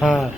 হ্যাঁ।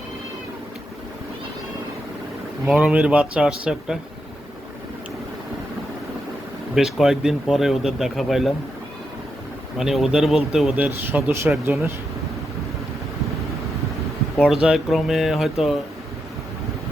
মরমের বাচ্চা আসছে একটা। বেশ কয়েকদিন পরে ওদের দেখা পাইলাম। মানে ওদের বলতে ওদের সদস্য একজনের। পর্যায়ক্রমে হয়তো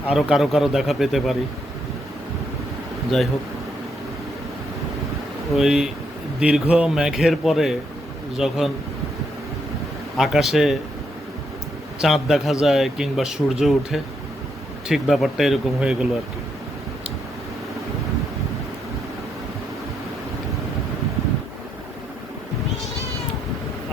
আরও কারও কারও দেখা পেতে পারি। যাই হোক। ওই দীর্ঘ মেঘের পরে যখন আকাশে চাঁদ দেখা যায় কিংবা সূর্য ওঠে ঠিক ব্যাপারটা এরকম হয়ে গেল আর কি।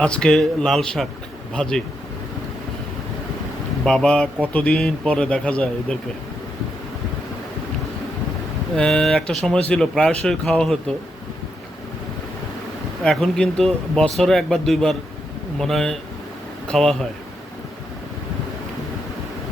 আজকে লাল শাক ভাজি। বাবা কতদিন পরে দেখা যায় এদেরকে? একটা সময় ছিল, প্রায়শই খাওয়া হতো। এখন কিন্তু বছরে একবার, দুইবার মনে হয় খাওয়া হয়।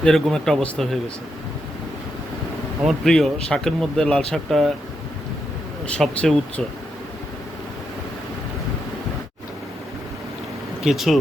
এরকম একটা অবস্থা হয়ে গেছে। আমার প্রিয়, শাকের মধ্যে লাল শাকটা সবচেয়ে উচ্চ। কিছু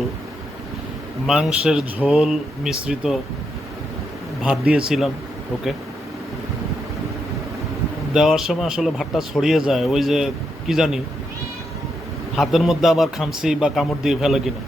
মাংসের ঝোল মিশ্রিত ভাত দিয়েছিলাম, ওকে। দেওয়ার সময় আসলে ভাতটা ছড়িয়ে যায়, ওই যে কি জানি, হাতের মধ্যে আবার খামসি বা কামড় দিয়ে ফেলে কিনা।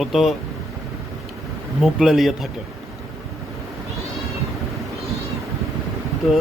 ও তো মুখ লেলিয়ে থাকে। তো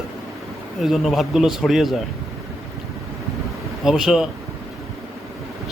এই জন্য ভাতগুলো ছড়িয়ে যায়। অবশ্য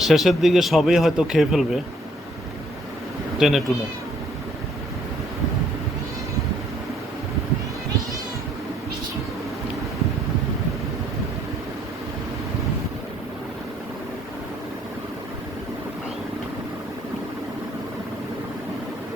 শেষের দিকে সবই হয়তো খেয়ে ফেলবে, টেনে টুনে।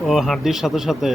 ও হাড্ডির সাথে সাথে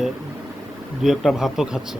দু একটা ভাতও খাচ্ছে।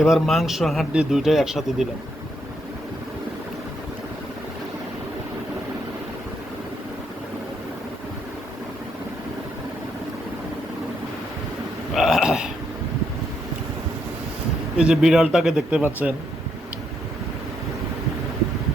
এবার মাংস, হাড্ডি দুইটাই একসাথে দিলাম। এই যে বিড়ালটাকে দেখতে পাচ্ছেন,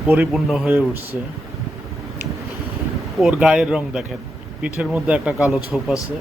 পরিপূর্ণ হয়ে উঠছে। ওর গায়ের রং দেখেন, পিঠের মধ্যে একটা কালো ছোপ আছে,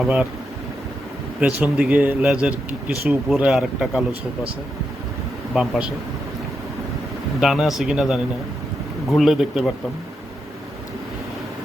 আবার পেছন দিকে লেজের কিছু উপরে আরেকটা কালো ছোপ আছে, বাম পাশে। ডানে আছে কিনা জানি না, ঘুরলে দেখতে পারতাম।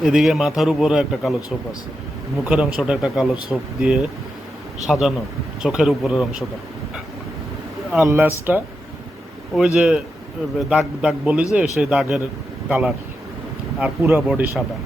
এদিকে মাথার উপরে একটা কালো ছোপ আছে, মুখের অংশটা একটা কালো ছোপ দিয়ে সাজানো, চোখের উপরের অংশটা। আর লেজটা, ওই যে, দাগ দাগ বলি যে, সেই দাগের কালার, আর পুরো বডি সাদা।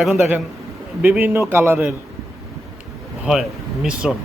এখন দেখেন, বিভিন্ন কালারের হয়, মিশ্রণ।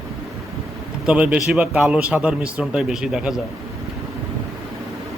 তবে বেশিরভাগ কালো সাদার মিশ্রণটাই বেশি দেখা যায়।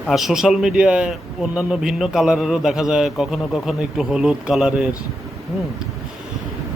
আর সোশ্যাল মিডিয়ায় অন্যান্য ভিন্ন কালারেরও দেখা যায়, কখনো কখনো একটু হলুদ কালারের, হুম,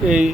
এই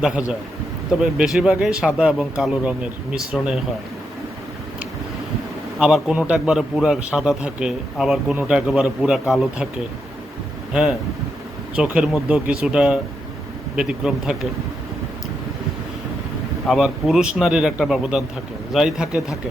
দেখা যায়। তবে বেশিরভাগই সাদা এবং কালো রঙের মিশ্রণে হয়। আবার কোনোটা একবারে পুরা সাদা থাকে, আবার কোনোটা একেবারে পুরা কালো থাকে। হ্যাঁ চোখের মধ্যেও কিছুটা ব্যতিক্রম থাকে। আবার পুরুষ নারীর একটা ব্যবধান থাকে, যাই থাকে থাকে।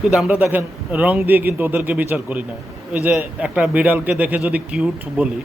কিন্তু আমরা দেখেন, রং দিয়ে কিন্তু ওদেরকে বিচার করি না। ওই যে একটা বিড়ালকে দেখে যদি কিউট বলি,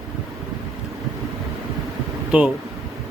তো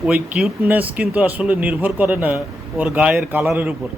ওই কিউটনেস কিন্তু আসলে নির্ভর করে না ওর গায়ের কালারের উপরে।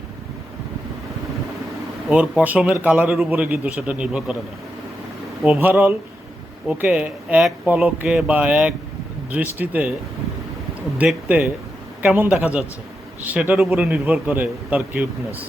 ওর পশমের কালারের উপরে কিন্তু সেটা নির্ভর করে না। ওভারঅল ওকে এক পলকে বা এক দৃষ্টিতে দেখতে কেমন দেখা যাচ্ছে? সেটার উপরে নির্ভর করে তার কিউটনেস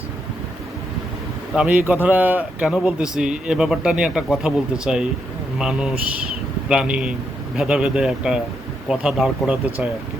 আমি এই কথাটা কেন বলতেছি? এ ব্যাপারটা নিয়ে একটা কথা বলতে চাই। মানুষ, প্রাণী, ভেদাভেদে একটা কথা দাঁড় করাতে চাই আর কি।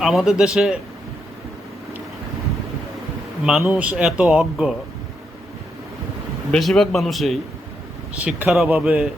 আমাদের দেশে মানুষ এত অজ্ঞ। বেশিরভাগ মানুষই শিক্ষার অভাবে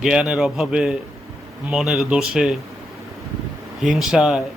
জ্ঞানের অভাবে, মনের দোষে, হিংসায়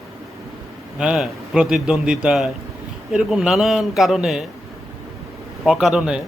হ্যাঁ প্রতিদ্বন্দ্বিতায়, এরকম নানান কারণে, অকারণে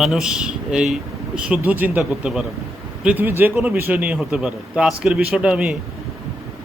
মানুষ এই শুদ্ধ চিন্তা করতে পারে না। পৃথিবীর যে কোনো বিষয় নিয়ে হতে পারে। তো আজকের বিষয়টা আমি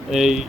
এই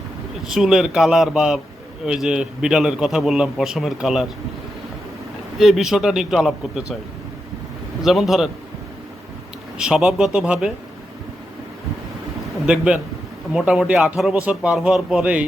চুলের কালার বা ওই যে বিড়ালের কথা বললাম, পশমের কালার, এই বিষয়টা নিয়ে একটু আলাপ করতে চাই। যেমন ধরেন স্বভাবগতভাবে, দেখবেন মোটামুটি আঠারো বছর পার হওয়ার পরেই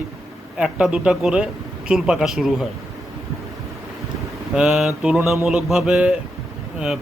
একটা দুটা করে চুল পাকা শুরু হয়। তুলনামূলকভাবে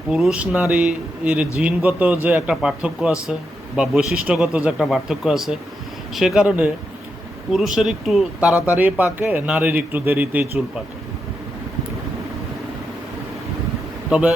পুরুষ নারী এর জিনগত যে একটা পার্থক্য আছে বা বৈশিষ্ট্যগত যে একটা পার্থক্য আছে, সে কারণে পুরুষের একটু তাড়াতাড়ি পাকে, নারীর একটু দেরিতেই চুল পাকে। তবে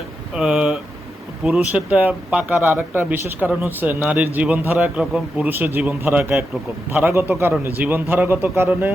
পুরুষেরটা পাকার আরেকটা বিশেষ কারণ হচ্ছে নারীর জীবনধারা একরকম, পুরুষের জীবনধারা একরকম। ধারাগত কারণে, জীবনধারাগত কারণে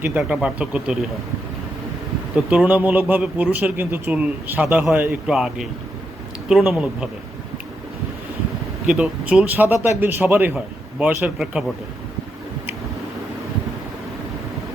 কিন্তু একটা পার্থক্য তৈরি হয়। তো তুলনামূলকভাবে পুরুষের কিন্তু চুল সাদা হয় একটু আগেই। তুলনামূলকভাবে। কিন্তু চুল সাদা তো একদিন সবারই হয়, বয়সের প্রেক্ষাপটে।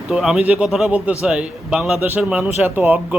তো আমি যে কথাটা বলতে চাই, বাংলাদেশের মানুষ এত অজ্ঞ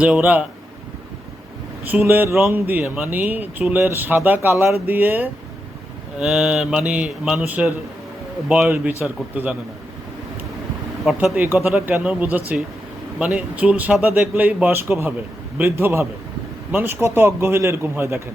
যে ওরা চুলের রং দিয়ে মানে চুলের সাদা কালার দিয়ে মানে মানুষের বয়স বিচার করতে জানে না। অর্থাৎ এই কথাটা কেন বুঝাচ্ছি? মানে চুল সাদা দেখলেই বয়স্ক ভাবে, বৃদ্ধ ভাবে। মানুষ কত অজ্ঞ হইলে এরকম হয় দেখেন।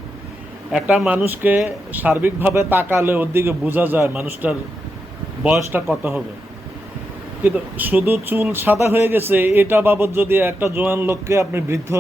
একটা মানুষকে সার্বিকভাবে তাকালে ওর দিকে বোঝা যায় মানুষটার বয়সটা কত হবে। কিন্তু শুধু চুল সাদা হয়ে গেছে, এটা বাবদ যদি একটা জোয়ান লোককে আপনি বৃদ্ধ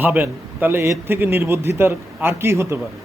ভাবেন, তাহলে এর থেকে নির্বুদ্ধিতার আর কি হতে পারে?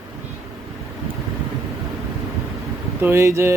তো এই যে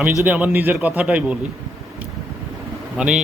আমি যদি আমার নিজের কথাটাই বলি মানে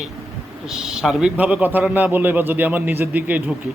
সার্বিকভাবে কথাটা না বলে বা যদি আমার নিজের দিকেই ঢুকি,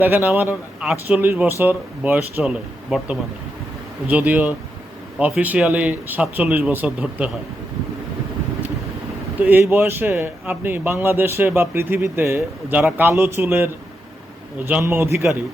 দেখেন আমার আটচল্লিশ বছর বয়স চলে বর্তমানে, যদিও অফিসিয়ালি সাতচল্লিশ বছর ধরতে হয়। তো এই বয়সে আপনি বাংলাদেশে বা পৃথিবীতে যারা কালো চুলের জন্ম অধিকারী,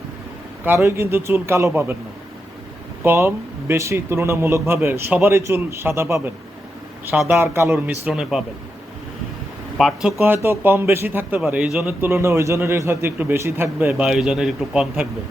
কারোই কিন্তু চুল কালো পাবেন না। কম, বেশি তুলনামূলকভাবে সবারই চুল সাদা পাবেন, সাদা আর কালোর মিশ্রণে পাবেন। পার্থক্য হয়তো কম বেশি থাকতে পারে, এই জনের তুলনায় ওই জনের হয়তো একটু বেশি থাকবে বা এই জনের একটু কম থাকবে।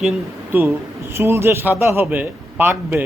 কিন্তু চুল যে সাদা হবে, পাকবে,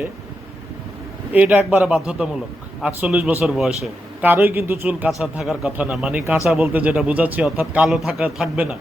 এটা একবারে বাধ্যতামূলক। আটচল্লিশ বছর বয়সে। কারোই কিন্তু চুল কাঁচা থাকার কথা না। মানে কাঁচা বলতে যেটা বোঝাচ্ছি, অর্থাৎ কালো থাকা থাকবে না।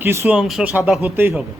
কিছু অংশ সাদা হতেই হবে।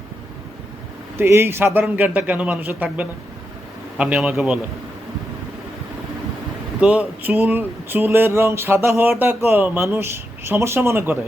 তো এই সাধারণ জ্ঞানটা কেন মানুষের থাকবে না? আপনি আমাকে বলেন। তো চুল, চুলের রং সাদা হওয়াটা ক- মানুষ সমস্যা মনে করে?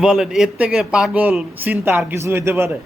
বলেন, এর থেকে পাগল চিন্তা আর কিছু হইতে পারে?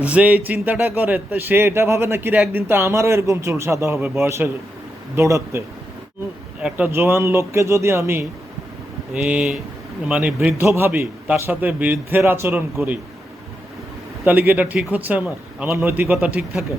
যে চিন্তাটা করে সে এটা ভাবে না, কিরে, একদিন তো আমারও এরকম চুল সাদা হবে, বয়সের দৌড়াতে। একটা জোয়ান লোককে যদি আমি মানে বৃদ্ধ ভাবি, তার সাথে বৃদ্ধের আচরণ করি, তাহলে কি এটা ঠিক হচ্ছে আমার? আমার নৈতিকতা ঠিক থাকে?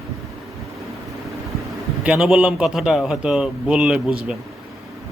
কেন বললাম কথাটা হয়তো বললে বুঝবেন।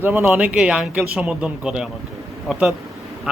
যেমন অনেকেই আঙ্কেল সম্বোধন করে আমাকে। অর্থাৎ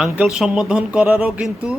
আঙ্কেল সম্বোধন করারও কিন্তু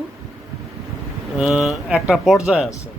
একটা পর্যায় আছে।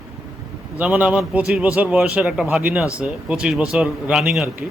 যেমন আমার পঁচিশ বছর বয়সের একটা ভাগিনা আছে, পঁচিশ বছর রানিং আর কি।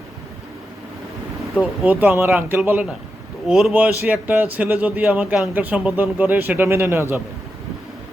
তো ও তো আমার আঙ্কেল বলে না। ওর বয়সী একটা ছেলে যদি আমাকে আঙ্কেল সম্বোধন করে, সেটা মেনে নেওয়া যাবে।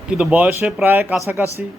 কিন্তু বয়সে প্রায় কাছাকাছি,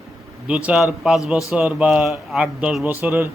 দু চার পাঁচ বছর বা আট দশ বছরের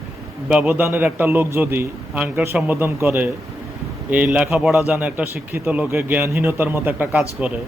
ব্যবধানের একটা লোক যদি আঙ্কেল সম্বোধন করে, এই লেখাপড়া জানে একটা শিক্ষিত লোকে জ্ঞানহীনতার মতো একটা কাজ করে,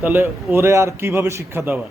তাহলে ওরে আর কীভাবে শিক্ষা দেওয়া?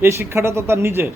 এই শিক্ষাটা তো তার নিজের।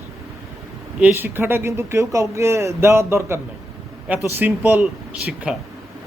এই শিক্ষাটা কিন্তু কেউ কাউকে দেওয়ার দরকার নেই। এত সিম্পল শিক্ষা।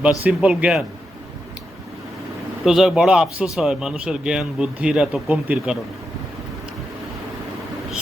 বা সিম্পল জ্ঞান। তো যাই বড় আফসোস হয় মানুষের জ্ঞান, বুদ্ধির এত কমতির কারণে।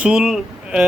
চুল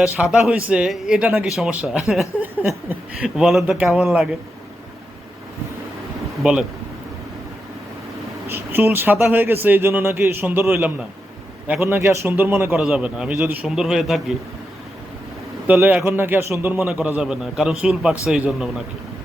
সাদা হয়েছে এটা নাকি সমস্যা? বলেন তো কেমন লাগে? বলেন। চুল সাদা হয়ে গেছে, এই জন্য নাকি সুন্দর রইলাম না। এখন নাকি আর সুন্দর মনে করা যাবে না। আমি যদি সুন্দর হয়ে থাকি, তাহলে এখন নাকি আর সুন্দর মনে করা যাবে না। কারণ চুল পাকছে এই জন্য নাকি।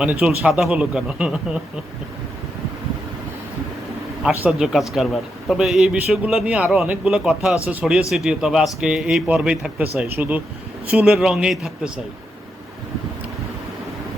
মানে চুল সাদা হলো কেন? আশ্চর্য কাজ কারবার। তবে এই বিষয়গুলো নিয়ে আরও অনেকগুলো কথা আছে ছড়িয়ে ছিটিয়ে, তবে আজকে এই পর্বেই থাকতে চাই, শুধু চুলের রঙেই থাকতে চাই।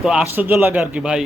তো আশ্চর্য লাগে আর কি ভাই,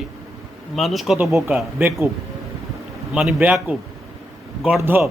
মানুষ কত বোকা, বেকুব মানে বেয়াকুব, গর্ধব।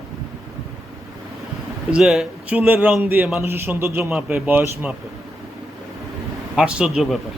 যে চুলের রং দিয়ে মানুষের সৌন্দর্য মাপে, বয়স মাপে। আশ্চর্য ব্যাপার।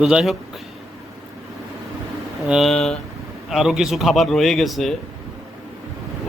তো যাই হোক আরও কিছু খাবার রয়ে গেছে।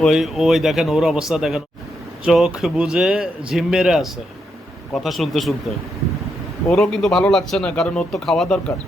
ওই ওই দেখেন, ওর অবস্থা দেখেন। চোখ বুঝে ঝিম মেরে আছে, কথা শুনতে শুনতে। ওরও কিন্তু ভালো লাগছে না, কারণ ওর তো খাওয়া দরকার।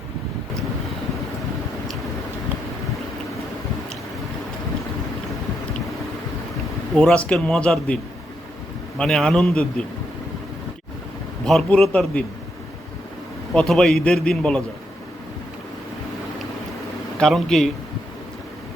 ওর আজকের মজার দিন মানে আনন্দের দিন, ভরপুরতার দিন। অথবা ঈদের দিন বলা যায়। কারণ কি,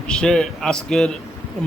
সে আজকের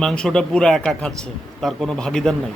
মাংসটা পুরো একা খাচ্ছে, তার কোনো ভাগিদার নাই।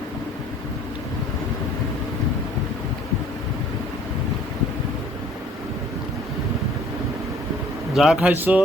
যা খাইছো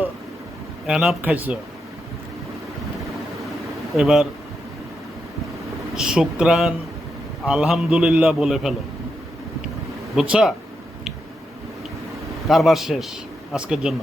এনাফ খাইছ। এবার শুক্রান আলহামদুলিল্লাহ বলে ফেলো। বুঝছা? কারবার শেষ আজকের জন্য।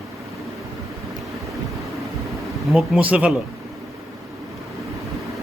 মুখ মুছে ফেলো।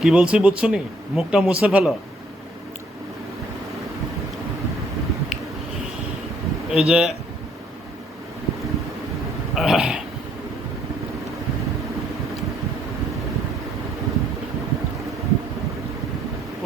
কি বলছি বুঝছ নি মুখটা মুছে ফেলো। এই যে,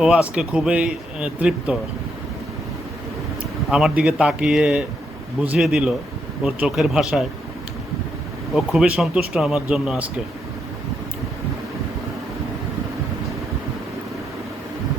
ও আজকে খুবই তৃপ্ত। আমার দিকে তাকিয়ে বুঝিয়ে দিল। ওর চোখের ভাষায়। ও খুবই সন্তুষ্ট আমার জন্য আজকে।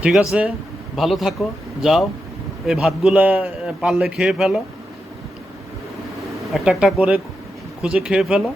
ঠিক আছে, ভালো থাকো, যাও। এই ভাতগুলা পারলে খেয়ে ফেলো। একটা একটা করে খুঁজে খেয়ে ফেলো।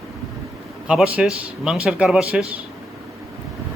খাবার শেষ, মাংসের কারবার শেষ।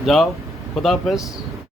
যাও, খোদা হাফেজ।